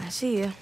I see you.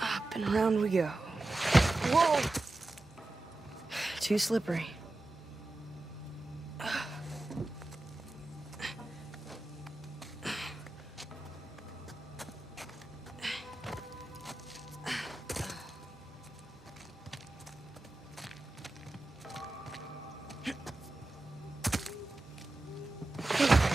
Up and around we go. Whoa! Too slippery.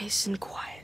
Nice and quiet.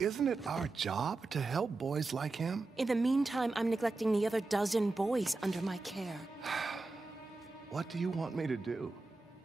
Isn't it our job to help boys like him? In the meantime, I'm neglecting the other dozen boys under my care. What do you want me to do?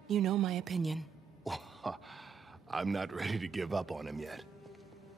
You know my opinion. I'm not ready to give up on him yet.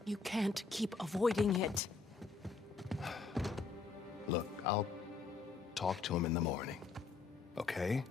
You can't keep avoiding it. Look, I'll talk to him in the morning. Okay?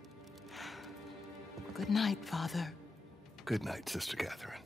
Good night, Father. Good night, Sister Catherine.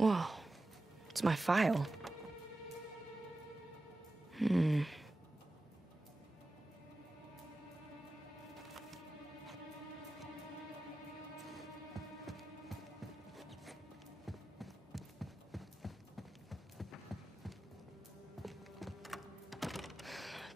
Whoa, it's my file. Hmm.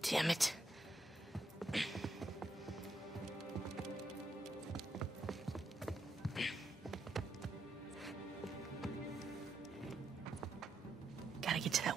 Damn it.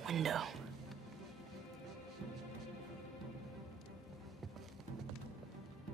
Window.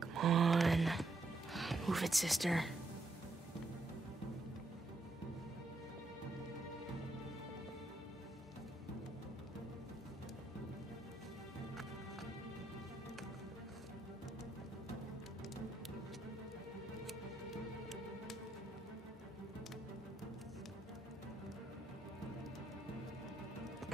Come on. Move it, sister.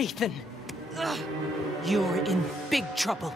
Nathan! You're in big trouble.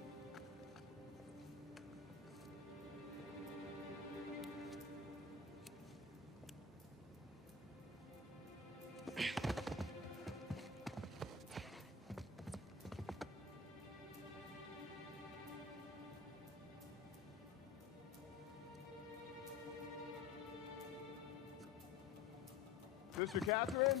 Sister Catherine?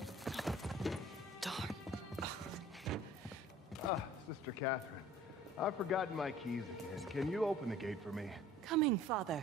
Darn. Ah, Sister Catherine. I've forgotten my keys again. Can you open the gate for me? Coming, Father.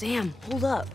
Sam, hold up.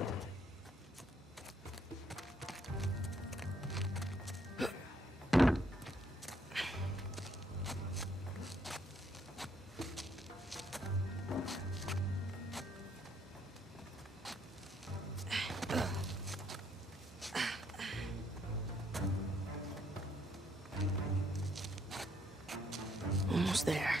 Almost there.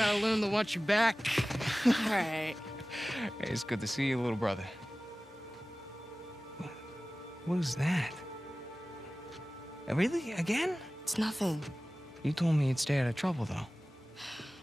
Gotta learn to watch your back. All right. Hey, it's good to see you, little brother. What is that? Uh, Really? Again? It's nothing. You told me you'd stay out of trouble, though.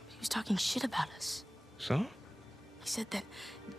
He was talking shit about us. So? He said that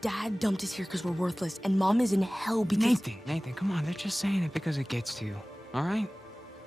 dad dumped us here because we're worthless and mom is in hell because. Nathan, Nathan, come on. They're just saying it because it gets to you. All right?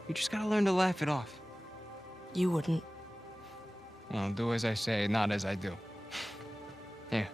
You just gotta learn to laugh it off. You wouldn't. Well, do as I say, not as I do. Here.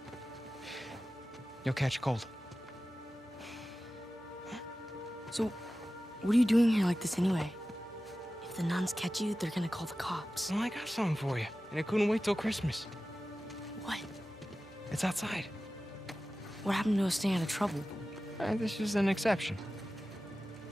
You'll catch a cold. So, what are you doing here like this anyway? If the nuns catch you, they're gonna call the cops. Well, I got something for you. And I couldn't wait till Christmas. What? It's outside. What happened to us staying out of trouble? Uh, this is an exception.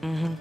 Mm-hmm.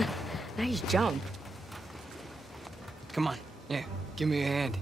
nice jump. Come on. Yeah, give me a hand.